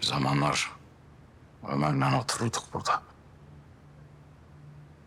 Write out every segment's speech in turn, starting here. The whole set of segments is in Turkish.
Bir zamanlar Ömer'le otururduk burada.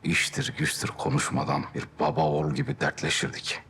İştir güçtür konuşmadan bir baba oğul gibi dertleşirdik.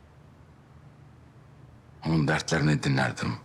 Onun dertlerini dinlerdim.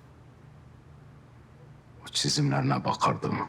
O çizimlerine bakardım.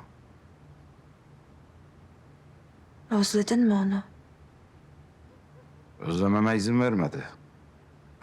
Özledin mi onu? Özlememe izin vermedi.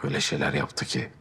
Öyle şeyler yaptı ki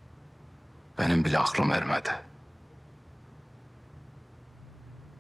benim bile aklım ermedi.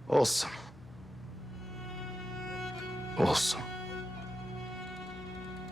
Olsun. Olsun.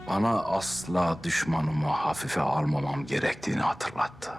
Bana asla düşmanımı hafife almamam gerektiğini hatırlattı.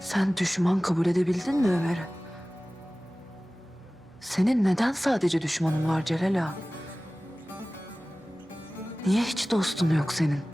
Sen düşman kabul edebildin mi Ömer'i? Senin neden sadece düşmanın var Celal? Niye hiç dostun yok senin?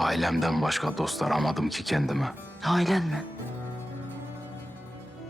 Ailemden başka dost aramadım ki kendime. Ailen mi?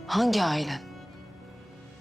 Hangi ailen?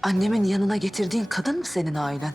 Annemin yanına getirdiğin kadın mı senin ailen?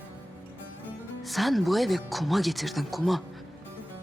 Sen bu eve kuma getirdin kuma.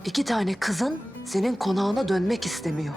İki tane kızın senin konağına dönmek istemiyor.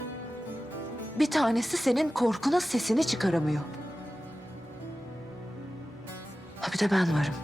Bir tanesi senin korkuna sesini çıkaramıyor. Ha bir de ben varım.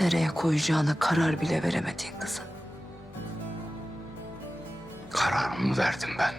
Nereye koyacağına karar bile veremediğin kızın. Kararımı verdim ben.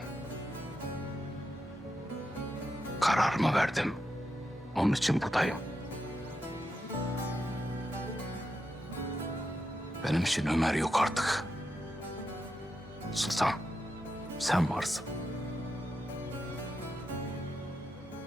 Kararımı verdim. Onun için buradayım. Benim için Ömer yok artık. Sultan, sen varsın.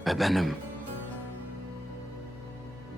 Ve benim...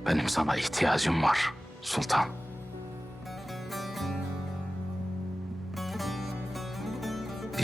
Benim sana ihtiyacım var Sultan.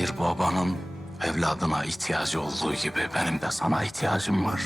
Bir babanın evladına ihtiyacı olduğu gibi benim de sana ihtiyacım var.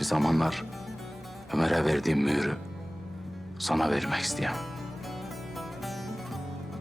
Bir zamanlar Ömer'e verdiğim mührü sana vermek isteyen.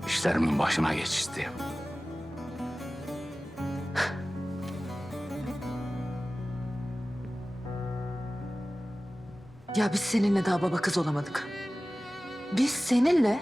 İşlerimin başına geç isteyen. Ya biz seninle daha baba kız olamadık. Biz seninle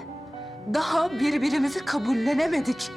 daha birbirimizi kabullenemedik.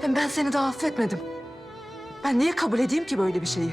Hem ben seni daha affetmedim. Ben niye kabul edeyim ki böyle bir şeyi?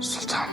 Sultan.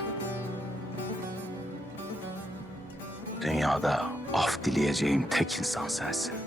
Dünyada af dileyeceğim tek insan sensin.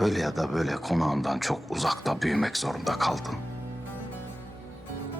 Öyle ya da böyle konağından çok uzakta büyümek zorunda kaldın.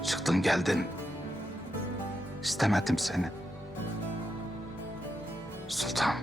Çıktın geldin. İstemedim seni. Sultan.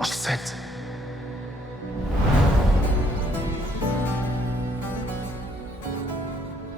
Affet.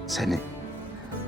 Seni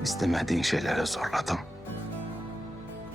istemediğin şeylere zorladım.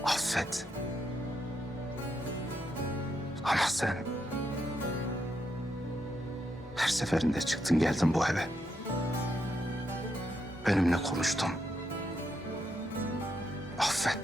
Affet. Sen her seferinde çıktın geldin bu eve. Benimle konuştun. Affet.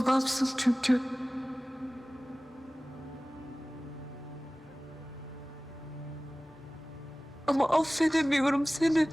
Babamsın çünkü. Ama affedemiyorum seni.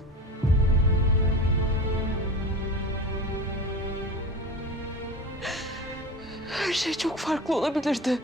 Her şey çok farklı olabilirdi.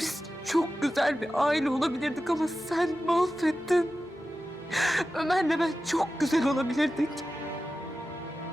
Biz çok güzel bir aile olabilirdik ama sen mahvettin. Ömer'le ben çok güzel olabilirdik.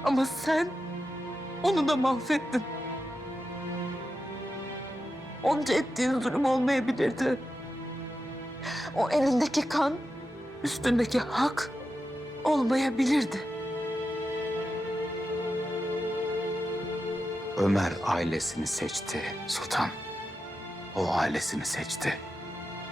Ama sen onu da mahvettin. Onca ettiğin zulüm olmayabilirdi. O elindeki kan, üstündeki hak olmayabilirdi. Ömer ailesini seçti Sultan. O ailesini seçti.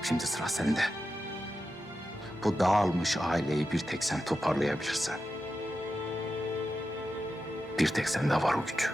Şimdi sıra sende. Bu dağılmış aileyi bir tek sen toparlayabilirsin. Bir tek sende var o güç.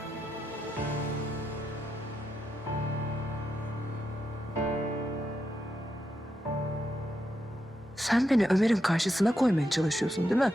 Sen beni Ömer'in karşısına koymaya çalışıyorsun değil mi?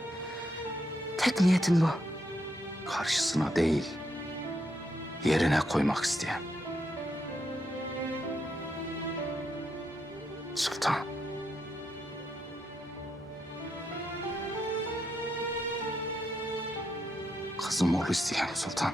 Tek niyetin bu. Karşısına değil, yerine koymak isteyen. Sultan. Kızım oğlu isteyen sultan.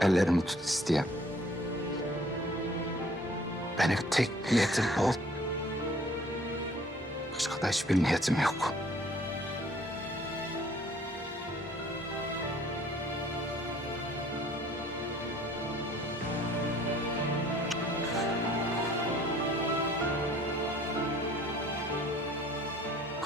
Ellerimi tut isteyen. Benim tek niyetim o. Başka da hiçbir niyetim yok.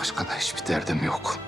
Başka da hiçbir derdim yok.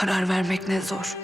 Karar vermek ne zor.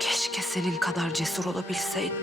Keşke senin kadar cesur olabilseydim.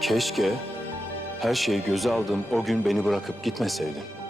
Keşke her şeyi göze aldığım o gün beni bırakıp gitmeseydin.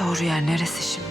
Doğru yer neresi şimdi?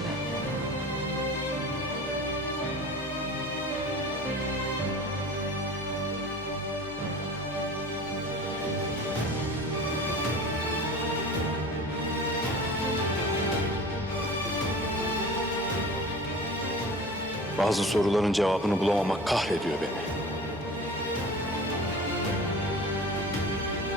Bazı soruların cevabını bulamamak kahrediyor beni.